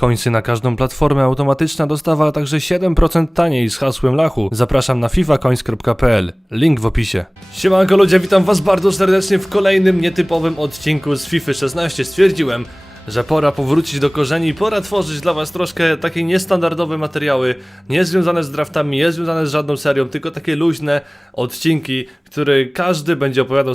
Końcy na każdą platformę, automatyczna dostawa, a także 7% taniej z hasłem Lachu. Zapraszam na fifacoins.pl. Link w opisie. Siemanko ludzie, witam was bardzo serdecznie w kolejnym nietypowym odcinku z FIFA 16. Stwierdziłem, że pora powrócić do korzeni, pora tworzyć dla was troszkę takie niestandardowe materiały, nie związane z draftami, nie związane z żadną serią, tylko takie luźne odcinki, które każdy będzie opowiadał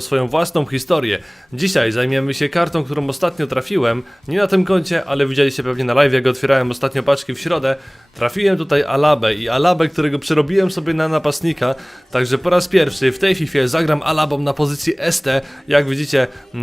swoją własną historię. Dzisiaj zajmiemy się kartą, którą ostatnio trafiłem, nie na tym koncie, ale widzieliście pewnie na live, jak otwierałem ostatnio paczki w środę, trafiłem tutaj Alabę i Alabę, którego przerobiłem sobie na napastnika, także po raz pierwszy w tej FIFA zagram Alabą na pozycji ST, jak widzicie yy,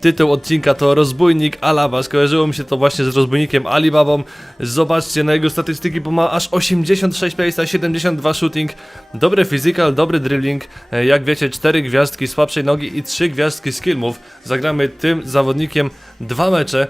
tytuł odcinka to Rozbójnik Alaba, skojarzyło mi się to właśnie z rozbójnikiem Alibabą, zobaczcie na jego statystyki, bo ma aż 86 pace'a, 72 shooting, dobry physical, dobry dribbling, e, jak wiecie 4 gwiazdki słabszej nogi i 3 gwiazdki skillmów, zagramy tym zawodnikiem dwa mecze,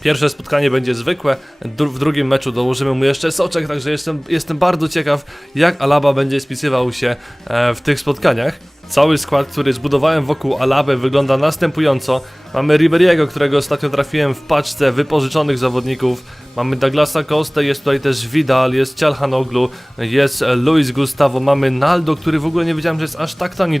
Pierwsze spotkanie będzie zwykłe, w drugim meczu dołożymy mu jeszcze soczek, także jestem, jestem bardzo ciekaw, jak Alaba będzie spisywał się e, w tych spotkaniach. Cały skład, który zbudowałem wokół Alaby wygląda następująco. Mamy Riberiego, którego ostatnio trafiłem w paczce wypożyczonych zawodników. Mamy Douglasa Costa, jest tutaj też Vidal, jest Cialhanoglu, jest Luis Gustavo, mamy Naldo, który w ogóle nie wiedziałem, że jest aż tak tani,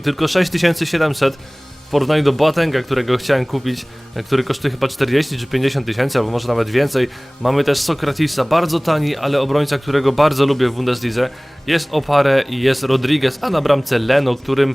tylko 6700 w porównaniu do Boatenga, którego chciałem kupić, który kosztuje chyba 40 czy 50 tysięcy, albo może nawet więcej. Mamy też Sokratisa, bardzo tani, ale obrońca, którego bardzo lubię w Bundeslidze. Jest Opare i jest Rodriguez, a na bramce Leno, którym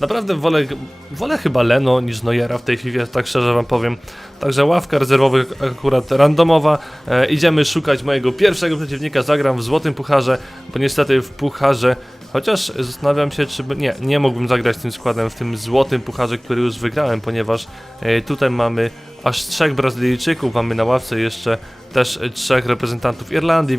naprawdę wolę, wolę chyba Leno niż Neuera w tej chwili, tak szczerze wam powiem. Także ławka rezerwowych akurat randomowa. E, idziemy szukać mojego pierwszego przeciwnika, zagram w Złotym Pucharze, bo niestety w Pucharze Chociaż zastanawiam się, czy. Nie, nie mógłbym zagrać tym składem w tym złotym pucharze, który już wygrałem, ponieważ e, tutaj mamy aż trzech Brazylijczyków, mamy na ławce jeszcze też trzech reprezentantów Irlandii,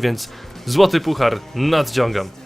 więc złoty puchar nadciągam.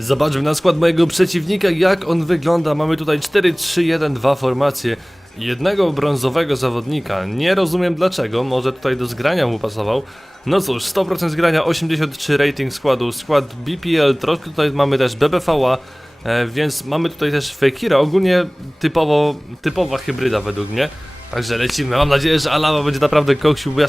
Zobaczmy na skład mojego przeciwnika, jak on wygląda. Mamy tutaj 4-3-1-2 formacje. Jednego brązowego zawodnika. Nie rozumiem dlaczego, może tutaj do zgrania mu pasował. No cóż, 100% zgrania, 83 rating składu, skład BPL, troszkę tutaj mamy też BBVA, e, więc mamy tutaj też Fekira, ogólnie typowo, typowa hybryda według mnie. Także lecimy, mam nadzieję, że Alaba będzie naprawdę koksił, bo ja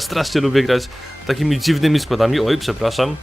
strasznie lubię grać takimi dziwnymi składami. Oj, przepraszam.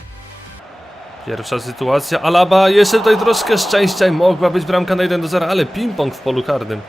Pierwsza sytuacja, Alaba, jeszcze tutaj troszkę szczęścia i mogła być bramka na 1 do 0, ale ping-pong w polu karnym.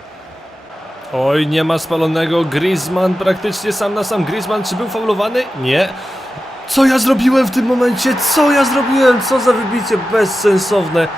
Oj, nie ma spalonego, Griezmann praktycznie sam na sam. Griezmann, czy był faulowany? Nie. Co ja zrobiłem w tym momencie? Co ja zrobiłem? Co za wybicie bezsensowne.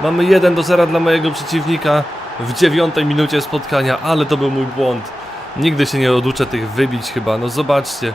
Mamy 1 do 0 dla mojego przeciwnika w dziewiątej minucie spotkania, ale to był mój błąd. Nigdy się nie oduczę tych wybić chyba, no zobaczcie.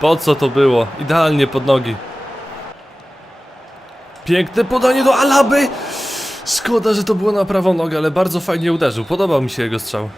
Po co to było? Idealnie pod nogi. Piękne podanie do Alaby! Szkoda, że to było na prawą nogę, ale bardzo fajnie uderzył. Podobał mi się jego strzał.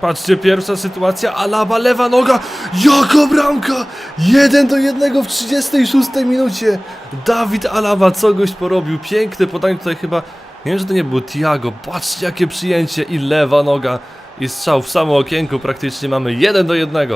Patrzcie, pierwsza sytuacja, Alaba, lewa noga, jaka bramka! 1 do 1 w 36 minucie. Dawid Alaba, co goś porobił, piękne podanie tutaj chyba, nie wiem, że to nie był Tiago, patrzcie jakie przyjęcie i lewa noga i strzał w samo okienku, praktycznie mamy 1 do 1.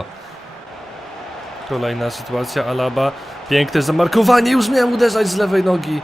Kolejna sytuacja, Alaba, piękne zamarkowanie, już miałem uderzać z lewej nogi.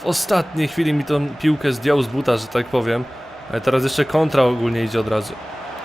W ostatniej chwili mi tą piłkę zdjął z buta, że tak powiem. Ale teraz jeszcze kontra ogólnie idzie od razu.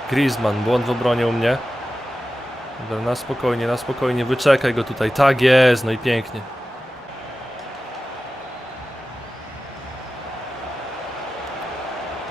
Griezmann, błąd w obronie u mnie. Dobra, na spokojnie, na spokojnie, wyczekaj go tutaj. Tak jest, no i pięknie.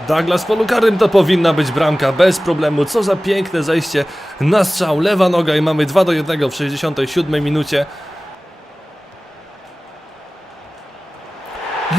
Douglas polu karnym to powinna być bramka, bez problemu. Co za piękne zejście na strzał, lewa noga i mamy 2 do 1 w 67 minucie.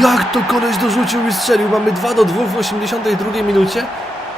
Jak to koleś dorzucił i strzelił? Mamy 2 do 2 w 82 minucie?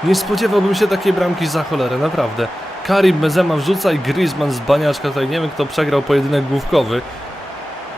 Nie spodziewałbym się takiej bramki za cholerę, naprawdę. Karim Benzema wrzuca i Griezmann z baniaczka tutaj. Nie wiem kto przegrał pojedynek główkowy.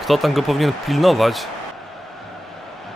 Kto tam go powinien pilnować?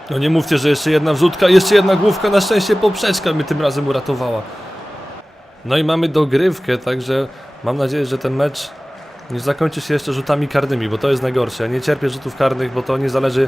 No nie mówcie, że jeszcze jedna wrzutka, jeszcze jedna główka. Na szczęście poprzeczka mnie tym razem uratowała. No i mamy dogrywkę, także mam nadzieję, że ten mecz nie zakończy się jeszcze rzutami karnymi, bo to jest najgorsze. Ja nie cierpię rzutów karnych, bo to nie zależy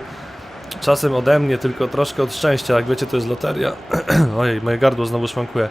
czasem ode mnie, tylko troszkę od szczęścia. Jak wiecie, to jest loteria. Ojej, moje gardło znowu szwankuje.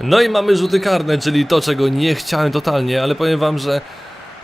No i mamy rzuty karne, czyli to, czego nie chciałem totalnie, ale powiem wam, że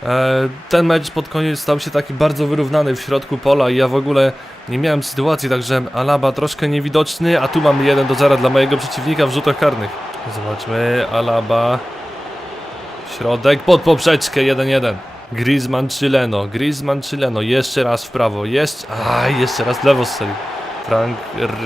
e, ten mecz pod koniec stał się taki bardzo wyrównany w środku pola i ja w ogóle nie miałem sytuacji, także Alaba troszkę niewidoczny, a tu mamy 1 do 0 dla mojego przeciwnika w rzutach karnych. Zobaczmy, Alaba. Środek pod poprzeczkę 1-1. Griezmann czy Leno, Griezmann czy Leno, jeszcze raz w prawo, jeszcze, aj, jeszcze raz w lewo strzelił. Frank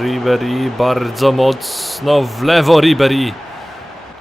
Ribery bardzo mocno w lewo Ribery.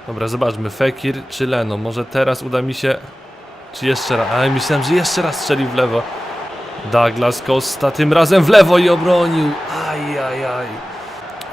Dobra, zobaczmy, Fekir czy Leno, może teraz uda mi się, czy jeszcze raz, ale myślałem, że jeszcze raz strzeli w lewo. Douglas Costa tym razem w lewo i obronił, aj, aj, aj.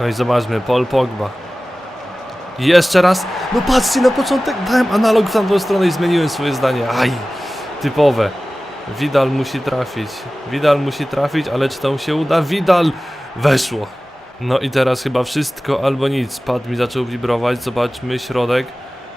No i zobaczmy, Paul Pogba. Jeszcze raz. No patrzcie, na początek dałem analog w tamtą stronę i zmieniłem swoje zdanie. Aj, typowe. Widal musi trafić. Widal musi trafić, ale czy to się uda? Widal! Weszło. No i teraz chyba wszystko albo nic. Pad mi zaczął wibrować. Zobaczmy środek.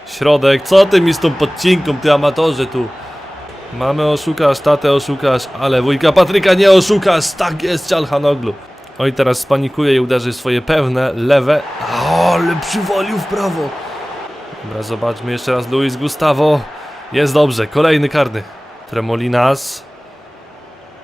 Środek. Co ty mi z tą podcinką, ty amatorze tu? Mamy oszukasz, tatę oszukasz, ale wujka Patryka nie oszukasz. Tak jest, Cialhanoglu. Oj, teraz spanikuje i uderzy swoje pewne, lewe. O, ale przywolił w prawo. Dobra, zobaczmy jeszcze raz Luis Gustavo. Jest dobrze, kolejny karny. Tremolinas.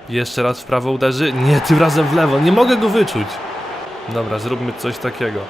Jeszcze raz w prawo uderzy. Nie, tym razem w lewo. Nie mogę go wyczuć. Dobra, zróbmy coś takiego.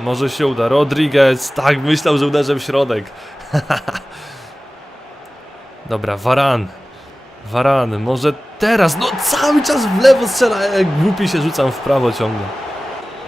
Może się uda. Rodriguez. Tak, myślał, że uderzę w środek. Dobra, Varan. Varan, może teraz. No cały czas w lewo strzela. Jak głupi się rzucam w prawo ciągle.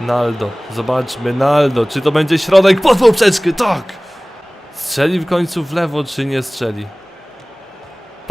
Naldo. Zobaczmy, Naldo. Czy to będzie środek pod poprzeczkę? Tak! Strzeli w końcu w lewo, czy nie strzeli?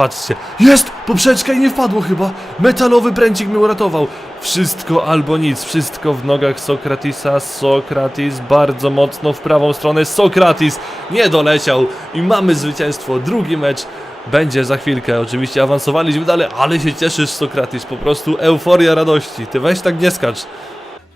Patrzcie. Jest! Poprzeczka i nie wpadło chyba. Metalowy pręcik mnie uratował. Wszystko albo nic. Wszystko w nogach Sokratisa. Sokratis bardzo mocno w prawą stronę. Sokratis nie doleciał. I mamy zwycięstwo. Drugi mecz będzie za chwilkę. Oczywiście awansowaliśmy dalej, ale się cieszysz Sokratis. Po prostu euforia radości. Ty weź tak nie skacz.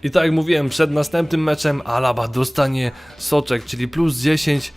I tak jak mówiłem, przed następnym meczem Alaba dostanie soczek, czyli plus 10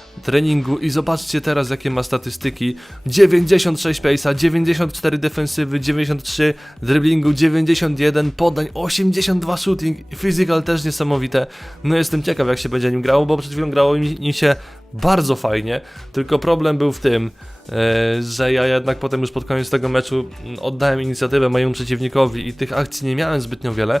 treningu i zobaczcie teraz jakie ma statystyki. 96 pace'a, 94 defensywy, 93 driblingu, 91 podań, 82 shooting, physical też niesamowite. No jestem ciekaw jak się będzie nim grało, bo przed chwilą grało mi, mi się bardzo fajnie, tylko problem był w tym, e, że ja jednak potem już pod koniec tego meczu mm, oddałem inicjatywę mojemu przeciwnikowi i tych akcji nie miałem zbytnio wiele,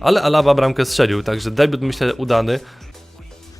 ale Alaba bramkę strzelił, także debiut myślę udany.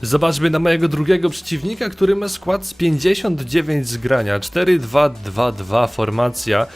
Zobaczmy na mojego drugiego przeciwnika, który ma skład z 59 zgrania, 4-2-2-2 formacja.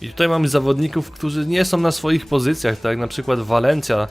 I tutaj mamy zawodników, którzy nie są na swoich pozycjach, tak jak na przykład Valencia,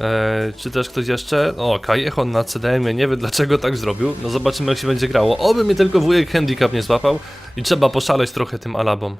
e, czy też ktoś jeszcze? O, Kajechon na CDM-ie, nie wiem dlaczego tak zrobił. No zobaczymy jak się będzie grało. Oby mnie tylko wujek handicap nie złapał i trzeba poszaleć trochę tym alabom.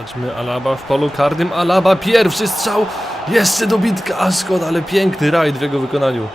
Zobaczmy Alaba w polu karnym. Alaba pierwszy strzał. Jeszcze dobitka. A szkoda, ale piękny rajd w jego wykonaniu.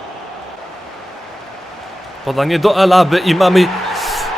Podanie do Alaby i mamy...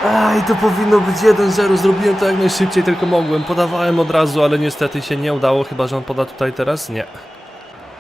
Aj, to powinno być 1-0. Zrobiłem to jak najszybciej tylko mogłem. Podawałem od razu, ale niestety się nie udało. Chyba, że on poda tutaj teraz? Nie.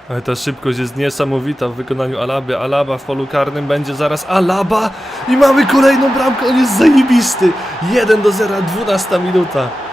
Ale ta szybkość jest niesamowita w wykonaniu Alaby. Alaba w polu karnym będzie zaraz Alaba i mamy kolejną bramkę. On jest zajebisty. 1 do 0, 12 minuta.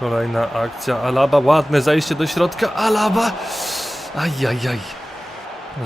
Kolejna akcja Alaba, ładne zajście do środka, Alaba! Ajajaj.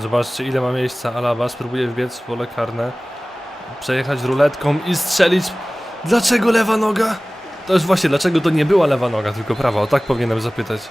Zobaczcie ile ma miejsca Alaba, spróbuje wbiec w pole karne, przejechać ruletką i strzelić. Dlaczego lewa noga? To jest właśnie, dlaczego to nie była lewa noga, tylko prawa, o tak powinienem zapytać.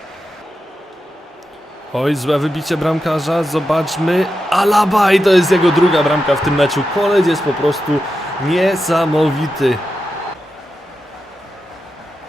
Oj, złe wybicie bramkarza, zobaczmy. Alaba i to jest jego druga bramka w tym meczu. Koleś jest po prostu niesamowity.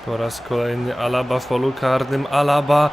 Po raz kolejny Alaba w polu karnym, Alaba.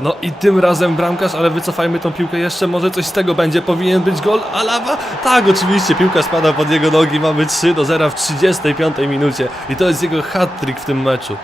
No i tym razem bramkarz, ale wycofajmy tą piłkę jeszcze, może coś z tego będzie, powinien być gol, Alaba? Tak, oczywiście, piłka spada pod jego nogi, mamy 3 do 0 w 35 minucie i to jest jego hat-trick w tym meczu.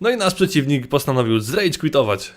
No i nasz przeciwnik postanowił zrage quitować.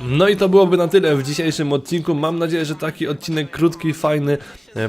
No i to byłoby na tyle w dzisiejszym odcinku. Mam nadzieję, że taki odcinek krótki, fajny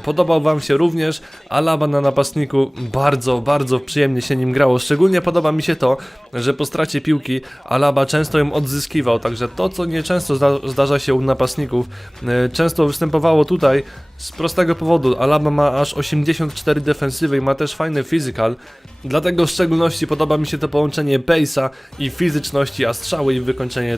podobał Wam się również. Alaba na napastniku bardzo, bardzo przyjemnie się nim grało. Szczególnie podoba mi się to, że po stracie piłki Alaba często ją odzyskiwał. Także to, co nieczęsto zda zdarza się u napastników, e, często występowało tutaj z prostego powodu. Alaba ma aż 84 defensywy i ma też fajny physical. Dlatego w szczególności podoba mi się to połączenie base'a i fizyczności, a strzały i wykończenie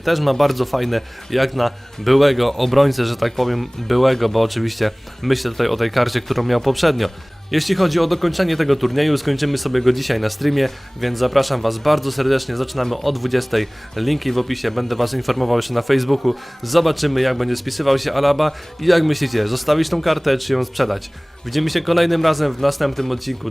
też ma bardzo fajne, jak na byłego obrońcę, że tak powiem, byłego, bo oczywiście myślę tutaj tej karcie, którą miał poprzednio. Jeśli chodzi o dokończenie tego turnieju, skończymy sobie go dzisiaj na streamie, więc zapraszam Was bardzo serdecznie. Zaczynamy o 20. Linki w opisie, będę Was informował jeszcze na Facebooku. Zobaczymy, jak będzie spisywał się Alaba i jak myślicie, zostawić tą kartę czy ją sprzedać. Widzimy się kolejnym razem w następnym odcinku.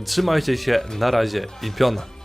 Trzymajcie się, na razie i piona.